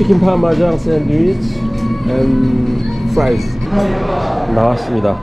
치킨 파마장 샌드위치 and fries. 나왔습니다.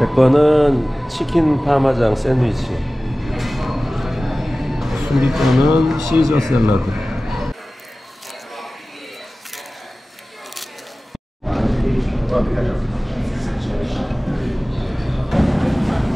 제 거는 치킨 파마장 샌드위치. 거는 시저 샐러드.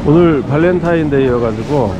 오늘 발렌타인데이여가지고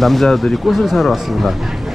남자들이 꽃을 사러 왔습니다.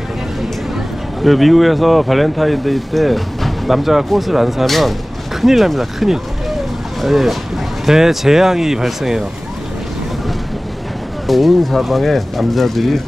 그 미국에서 발렌타인데이 때 남자가 꽃을 안 사면 큰일 납니다. 큰일. 아예 대재앙이 발생해요. 온 사방에 남자들이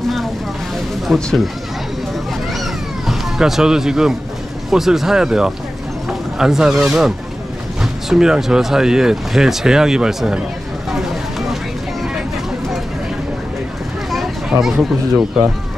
꽃을. 그러니까 저도 지금 꽃을 사야 돼요. 안 사면은 수미랑 저 사이에 대재앙이 발생합니다. 아 무슨 꽃이 좋을까?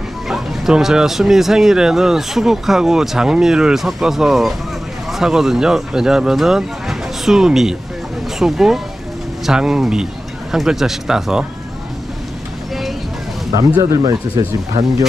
보통 제가 수미 생일에는 수국하고 장미를 섞어서 사거든요. 왜냐하면은 수미, 수국, 장미 한 글자씩 따서 남자들만 있으세요. 지금 반경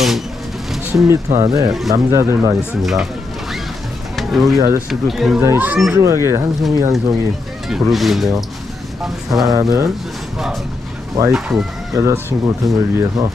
10m 안에 남자들만 있습니다. 여기 아저씨도 굉장히 신중하게 한 송이 한 송이 고르고 있네요. 사랑하는 와이프, 여자친구 등을 위해서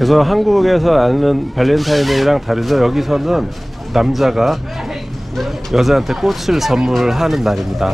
그래서 한국에서 아는 발렌타인데이랑 다르죠. 여기서는 남자가 여자한테 꽃을 선물하는 날입니다.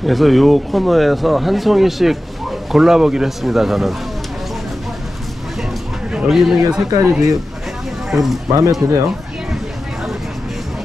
그래서 이 코너에서 한 송이씩 골라보기로 했습니다. 저는 여기 있는 게 색깔이 되게 마음에 드네요.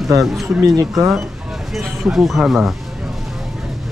일단 수미니까 수국 하나.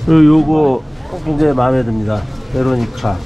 그리고 요거 굉장히 마음에 듭니다. Veronica.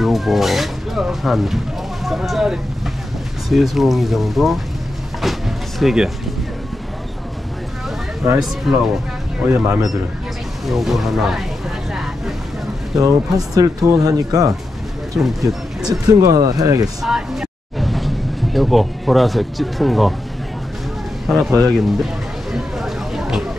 요거 한 세 송이 정도 세 개. Rice flower. 어얘 마음에 들어. 요거 하나. 저 파스텔 톤 하니까 좀 이렇게 짙은 거 하나 사야겠어. 요거 보라색 짙은 거 하나 더 해야겠는데.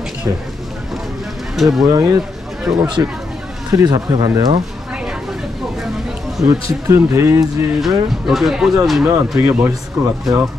이렇게. 내 모양이 조금씩 틀이 잡혀갔네요. 그리고 짙은 베이지를 여기에 꽂아주면 되게 멋있을 것 같아요.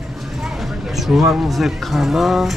주황색 하나,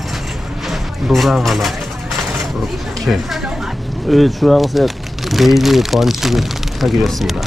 노랑 하나. 이렇게. 이 주황색 베이지 번치를 하기로 했습니다.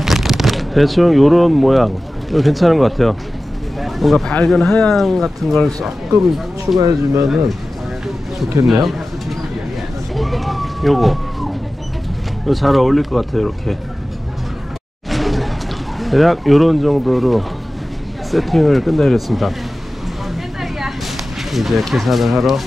대충 요런 모양. 이거 괜찮은 것 같아요. 뭔가 밝은 하양 같은 걸 조금 추가해 주면은 좋겠네요. 요거. 잘 어울릴 것 같아요, 이렇게. 대략 요런 정도로 세팅을 끝내겠습니다. 이제 계산을 하러.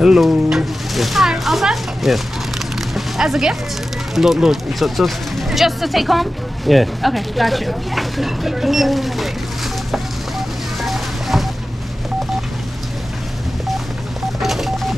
헬로. Hi, all set? 예. As a gift? No, no, just, just, Just to take home? 예. Okay, got you.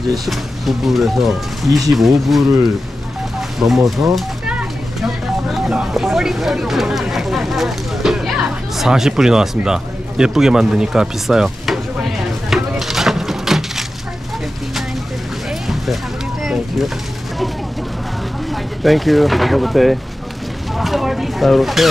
이제 19불에서 25불을 넘어서 40불이 나왔습니다. 예쁘게 만드니까 비싸요. 네. Good day. 자, 이렇게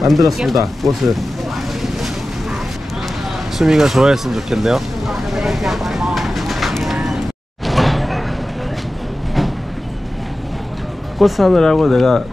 만들었습니다. 꽃을. 수미가 좋아했으면 좋겠네요. 꽃 사느라고 내가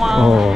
어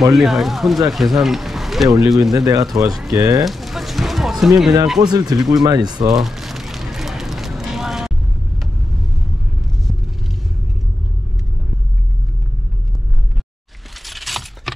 멀리 가 혼자 계산대 올리고 있는데 내가 도와줄게. 수민 그냥 꽃을 들고만 있어.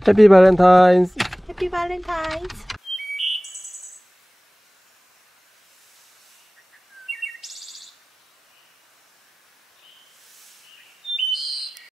해피 발렌타인스. Happy Valentine's.